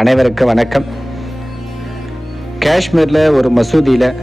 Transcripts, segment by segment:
அனைவருக்கும் வணக்கம். காஷ்மீரில் ஒரு மசூதியில்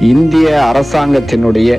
இந்திய அரசாங்கத்தினுடைய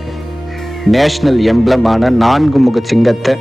நேஷனல் எம்ப்ளமான நான்கு முக சிங்கத்தை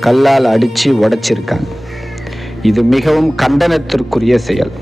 கல்லால் அடித்து உடைச்சிருக்காங்க. இது மிகவும் கண்டனத்திற்குரிய செயல்.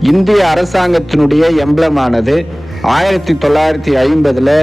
இந்திய அரசாங்கத்தினுடைய எம்ப்ளமானது ஆயிரத்தி தொள்ளாயிரத்தி ஐம்பதில்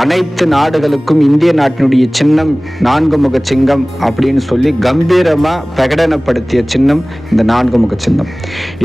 அனைத்து நாடுகளுக்கும் இந்திய நாட்டினுடைய சின்னம் நான்கு முக சிங்கம் அப்படின்னு சொல்லி கம்பீரமாக பிரகடனப்படுத்திய சின்னம் இந்த நான்கு முக சின்னம்.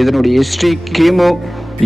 இதனுடைய ஹிஸ்ட்ரி கிமு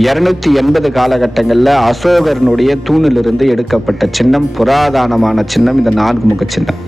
இருநூத்தி எண்பது காலகட்டங்களில் அசோகரனுடைய தூணிலிருந்து எடுக்கப்பட்ட சின்னம் புராதனமான சின்னம் இந்த நான்கு முக சின்னம்.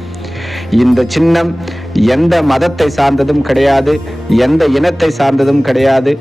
இந்த சின்னம் எந்த மதத்தை சார்ந்ததும் கிடையாது எந்த இனத்தை சார்ந்ததும் கிடையாது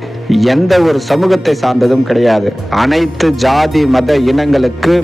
எந்த ஒரு சமூகத்தை சார்ந்ததும் கிடையாது. அனைத்து ஜாதி மத இனங்களுக்கு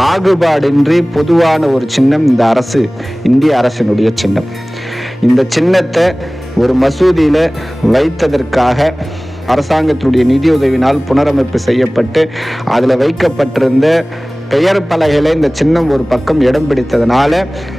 பாகுபாடின்றி பொதுவான ஒரு சின்னம் இந்த அரசு இந்திய அரசினுடைய சின்னம். இந்த சின்னத்தை ஒரு மசூதியில வைத்ததற்காக அரசாங்கத்தினுடைய நிதியுதவினால் புனரமைப்பு செய்யப்பட்டு அதில் வைக்கப்பட்டிருந்த பெயர் பலகையில் இந்த சின்னம் ஒரு பக்கம் இடம் பிடித்ததுனால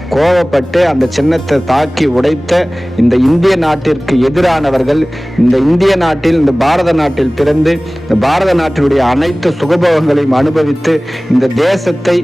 கோவப்பட்டு அந்த சின்னத்தை தாக்கி உடைத்த இந்த இந்திய நாட்டிற்கு எதிரானவர்கள் இந்த இந்திய நாட்டில் இந்த பாரத நாட்டில் பிறந்து இந்த பாரத நாட்டினுடைய அனைத்து சுகபோகங்களையும் அனுபவித்து இந்த தேசத்தை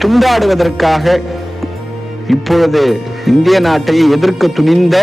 துண்டாடுவதற்காக இப்பொழுது இந்திய நாட்டை எதிர்க்க துணிந்த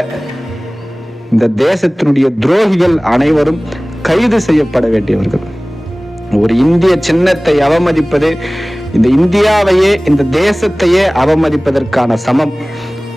இந்த தேசத்தினுடைய துரோகிகள் அனைவரும் கைது செய்யப்பட வேண்டியவர்கள். ஒரு இந்திய சின்னத்தை அவமதிப்பது இந்த இந்தியாவையே இந்த தேசத்தையே அவமதிப்பதற்கான சமம்.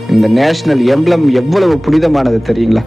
இந்த நேஷனல் எம்ப்ளம் எவ்வளவு புனிதமானது தெரியுங்களா?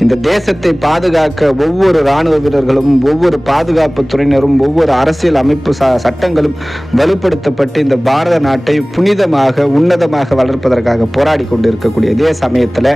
இந்த தேசத்தை பாதுகாக்க ஒவ்வொரு இராணுவ வீரர்களும் ஒவ்வொரு பாதுகாப்பு துறையினரும் ஒவ்வொரு அரசியல் அமைப்பு சட்டங்களும் வலுப்படுத்தப்பட்டு இந்த பாரத நாட்டை புனிதமாக உன்னதமாக வளர்ப்பதற்காக போராடி கொண்டு இருக்கக்கூடிய இதே சமயத்தில்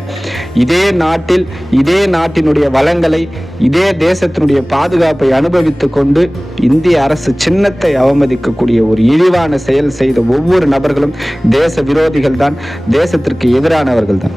இதே நாட்டில் இதே நாட்டினுடைய வளங்களை இதே தேசத்தினுடைய பாதுகாப்பை அனுபவித்து கொண்டு இந்திய அரசு சின்னத்தை அவமதிக்கக்கூடிய ஒரு இழிவான செயல் செய்த ஒவ்வொரு நபர்களும் தேச விரோதிகள் தான் தேசத்திற்கு எதிரானவர்கள் தான்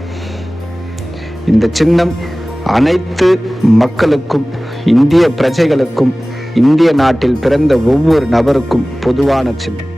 இந்த சின்னம் அனைத்து மக்களுக்கும் இந்திய பிரஜைகளுக்கும் இந்திய நாட்டில் பிறந்த ஒவ்வொரு நபருக்கும் பொதுவான சின்னம்.